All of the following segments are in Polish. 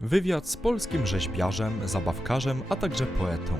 Wywiad z polskim rzeźbiarzem, zabawkarzem, a także poetą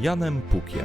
Janem Pukiem.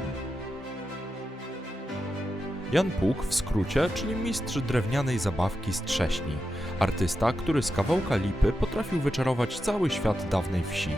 Jan Puk w skrócie, czyli mistrz drewnianej zabawki z trześni. Artysta, który z kawałka lipy potrafił wyczarować cały świat dawnej wsi.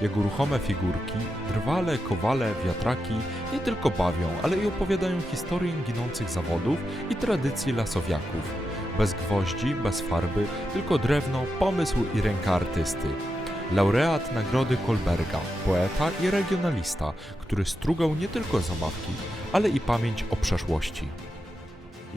Jego ruchome figurki, drwale, kowale, wiatraki nie tylko bawią, ale i opowiadają historię ginących zawodów i tradycji lasowiaków. Bez gwoździ, bez farby, tylko drewno, pomysł i ręka artysty. Laureat Nagrody Kolberga, poeta i regionalista, który strugał nie tylko zabawki, ale i pamięć o przeszłości.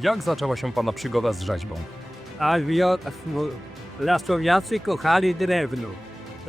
Jak zaczęła się pana przygoda z rzeźbą? A wio- no, lasowiacy kochali drewno.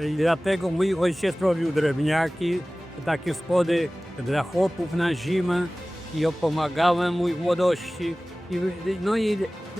I dlatego mój ojciec robił drewniaki, takie spody dla chłopów na zimę i ja pomagałem mu w młodości. I, no i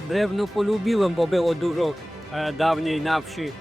drewno polubiłem, bo było dużo e, dawniej na wsi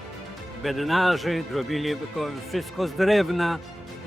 bednarzy, robili ko- wszystko z drewna,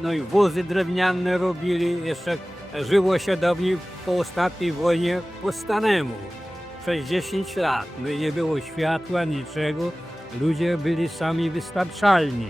no i wozy drewniane robili, jeszcze żyło się dawniej po ostatniej wojnie po. Przez 10 lat, no i nie było światła, niczego, ludzie byli sami wystarczalni.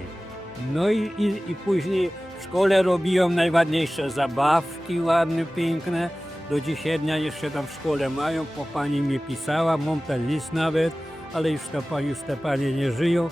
No i, i, i później w szkole robiłem najładniejsze zabawki, ładne, piękne. Do dzisiaj dnia jeszcze tam w szkole mają, po pani mi pisała, mam ten list nawet, ale już pa- już te panie nie żyją.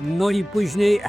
No i później,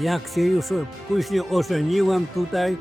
jak się już później ożeniłem tutaj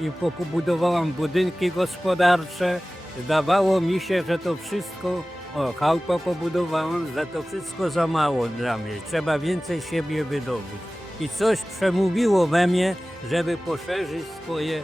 i po- pobudowałem budynki gospodarcze, zdawało mi się, że to wszystko, o, chałupę pobudowałem, że to wszystko za mało dla mnie. Trzeba więcej siebie wydobyć. I coś przemówiło we mnie, żeby poszerzyć swoje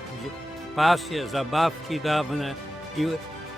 pasje, zabawki dawne. I,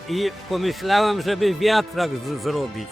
i pomyślałem, żeby wiatrak zrobić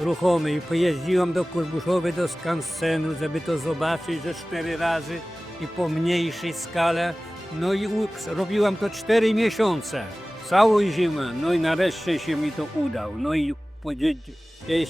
ruchomy i pojeździłem do Kurbuszowy, do skansenu, żeby to zobaczyć ze cztery razy i po mniejszej skale. No i robiłem to cztery miesiące, całą zimę, no i nareszcie się mi to udało. No i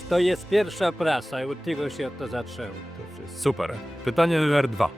to jest pierwsza praca i od tego się to zaczęło. To wszystko. Super. Pytanie numer dwa.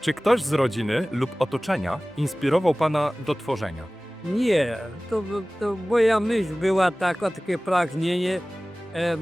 Czy ktoś z rodziny lub otoczenia inspirował pana do tworzenia? Nie, to, to moja myśl była taka, takie pragnienie. E,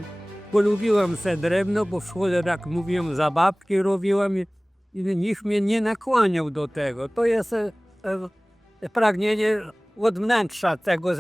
polubiłem se drewno, bo w szkole, jak mówiłem, zabawki robiłem i, i nikt mnie nie nakłaniał do tego. To jest e, e, pragnienie od wnętrza tego,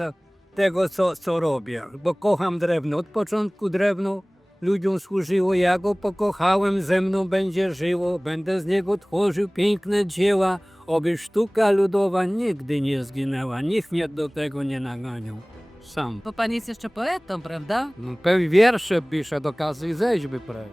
tego co, co robię, bo kocham drewno. Od początku drewno ludziom służyło, ja go pokochałem, ze mną będzie żyło, będę z niego tworzył piękne dzieła, oby sztuka ludowa nigdy nie zginęła, nikt mnie do tego nie naganiał. Sam. Bo pan jest jeszcze poetą, prawda? No, pewnie wiersze piszę do każdej rzeźby, prawda?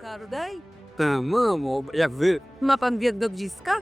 Kardej? Tak, mamo, jak wy... Ma pan wiek do gwizdka?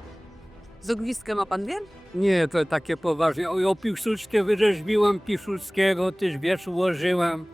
Z ogwizdka ma pan wiem? Nie, to takie poważnie. O, o Piłsudskie wyrzeźbiłem Piłsudskiego, też wiersz ułożyłem.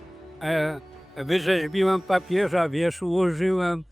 E, wyrzeźbiłem papieża, wiersz ułożyłem.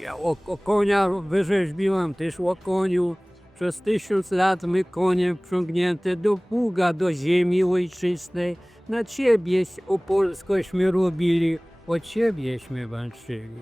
Ja o, o konia wyrzeźbiłem, też o koniu. Przez tysiąc lat my koniem wciągnięte do pługa, do ziemi ojczystej. Na ciebie o polskośmy robili, o ciebieśmy walczyli.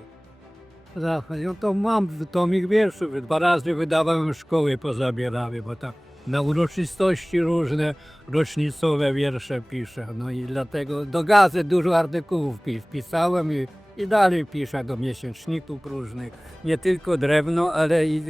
Tak, no to mam tomik wierszów. Dwa razy wydawałem szkoły pozabierały, bo tam na uroczystości różne rocznicowe wiersze piszę. No i dlatego do gazet dużo artykułów pi- wpisałem i, i dalej piszę do miesięczników różnych. Nie tylko drewno, ale i,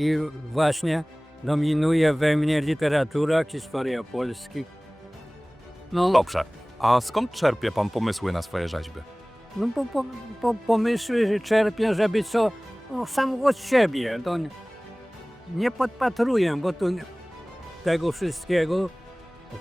i właśnie dominuje we mnie literatura, historia Polski. No, Dobrze. A skąd czerpie pan pomysły na swoje rzeźby? No po, po, po, pomysły czerpię, żeby co no, sam od siebie. To nie, nie podpatruję, bo tu nie- tego wszystkiego,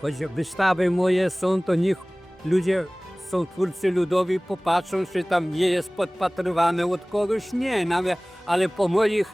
choć wystawy moje są, to niech ludzie, są twórcy ludowi, popatrzą, czy tam nie jest podpatrywane od kogoś. Nie, nawet, ale po moich,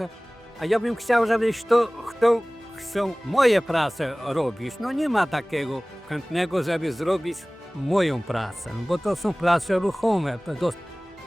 a ja bym chciał, żebyś to, kto chcą moje prace robić. No nie ma takiego chętnego, żeby zrobić moją pracę, bo to są prace ruchome,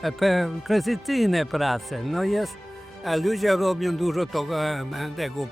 e, precyzyjne prace. No jest, a ludzie robią dużo tego, e, tego,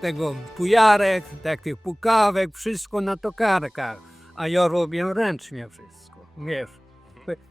tego pujarek, takich pukawek, wszystko na tokarkach, a ja robię ręcznie wszystko, wiesz.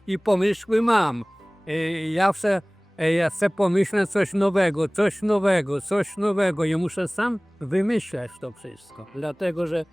I pomysły mam. E, Ja chcę, e, ja chcę pomyśleć coś nowego, coś nowego, coś nowego i muszę sam wymyślać to wszystko, dlatego że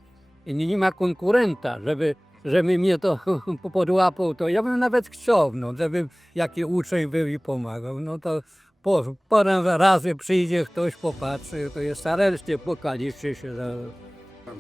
nie ma konkurenta, żeby żeby mnie to podłapał, to ja bym nawet chciał, no, żeby jaki uczeń był i pomagał. No to po, parę razy przyjdzie ktoś, popatrzy, to jest a reszcie pokaliczy się.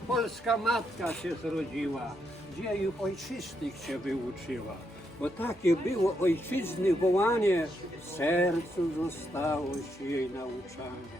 Polska matka się zrodziła, dziejów ojczystych się wyuczyła. Bo takie było ojczyzny wołanie, w sercu zostało się jej nauczanie.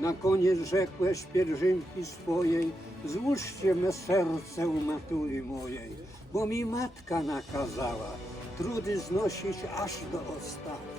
Na koniec rzekłeś pielgrzymki swojej, złóżcie me serce u matury mojej, bo mi matka nakazała trudy znosić aż do ostatku.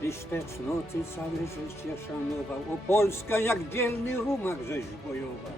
Tyś te cnoty całe życie szanował, o Polska jak dzielny rumak żeś bojował.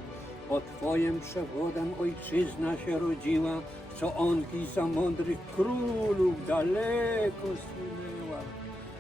Pod twoim przewodem ojczyzna się rodziła, co onki za mądrych królów daleko słynęła.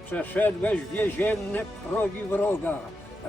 Przeszedłeś więzienne progi wroga,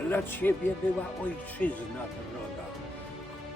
dla ciebie była ojczyzna droga.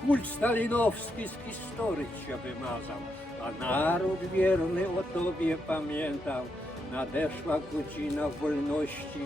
Kult stalinowski z historii się wymazał, a naród wierny o tobie pamiętał. Nadeszła godzina wolności,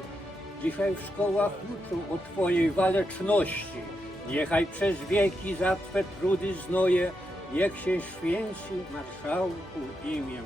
dzisiaj w szkołach uczą o twojej waleczności. Niechaj przez wieki za Twe trudy znoje, niech się święci marszałku imię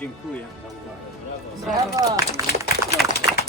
Dziękuję za uwagę. Brawo. Brawo.